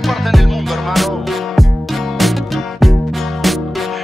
parte en el mundo, hermano.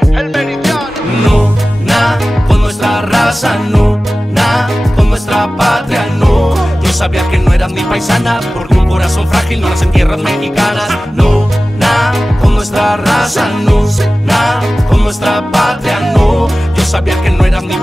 El meridiano. No, na, con nuestra raza, no, na, con nuestra patria, no. Yo sabía que no eras mi paisana, porque un corazón frágil no las en tierras mexicanas. No, na, con nuestra raza, no, na,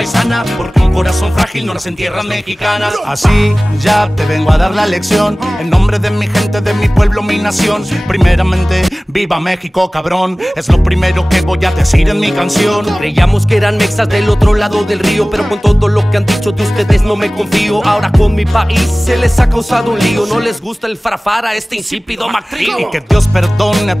paisana, porque un corazón frágil no las en tierras mexicanas. Así ya te vengo a dar la lección En nombre de mi gente, de mi pueblo, mi nación Primeramente, viva México, cabrón Es lo primero que voy a decir en mi canción Creíamos que eran mexas del otro lado del río, pero con todo lo que han dicho de ustedes no me confío. Ahora con mi país se les ha causado un lío, no les gusta el farafara, este insípido mactrío. Y que Dios perdone a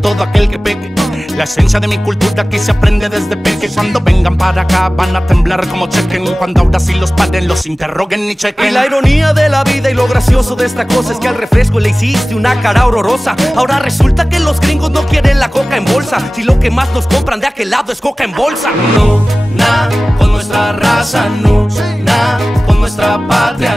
todo aquel que peque La esencia de mi cultura aquí se aprende desde peque Cuando vengan para acá van a temblar como chequen Cuando ahora sí los paren, los interroguen y Y chequen la ironía de la vida y lo gracioso de esta cosa es que al refresco le hiciste una cara horrorosa. Ahora resulta que los gringos no quieren la coca en bolsa. Si lo que más nos compran de aquel lado es coca en bolsa. No, na, con nuestra raza, no, na, con nuestra patria,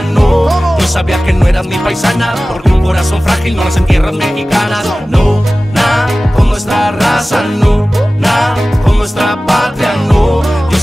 no. Yo sabía que no eras mi paisana, porque un corazón frágil no las en tierras mexicanas. No, na, con nuestra raza, no,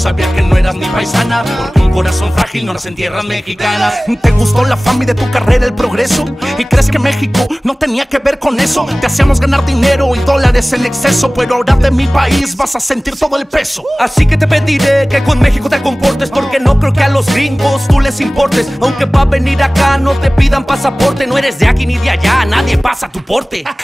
sabía que no eras mi paisana, porque un corazón frágil no las en tierras mexicanas. ¿Te gustó la fama y de tu carrera el progreso? ¿Y crees que México no tenía que ver con eso? Te hacíamos ganar dinero y dólares en exceso Pero ahora de mi país vas a sentir todo el peso. Así que te pediré que con México te comportes Porque no creo que a los gringos tú les importes. Aunque pa' venir acá no te pidan pasaporte. No eres de aquí ni de allá, nadie pasa tu porte.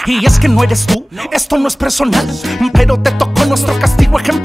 Y es que no eres tú, esto no es personal Pero te tocó nuestro castigo ejemplar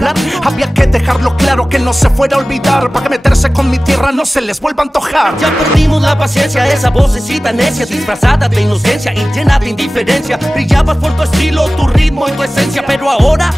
Había que dejarlo claro que no se fuera a olvidar Para que meterse con mi tierra no se les vuelva a antojar. Ya perdimos la paciencia, esa vocecita necia Disfrazada de inocencia y llena de indiferencia. Brillabas por tu estilo, tu ritmo y tu esencia Pero ahora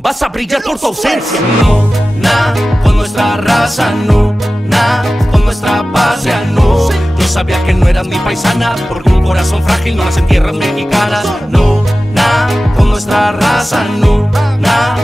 vas a brillar por tu ausencia. No, na, con nuestra raza, no, na, con nuestra patria, no. Yo sabía que no eras mi paisana Porque un corazón frágil no las en tierras mexicanas. No, na, con nuestra raza, no, na,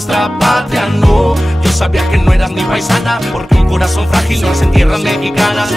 nuestra patria, no. Yo sabía que no eras mi paisana, porque un corazón frágil no es en tierras mexicanas.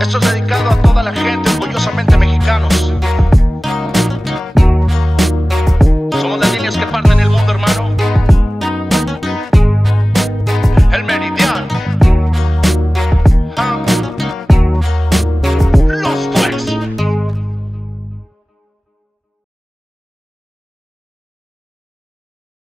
Esto es dedicado a toda la gente orgullosamente mexicanos.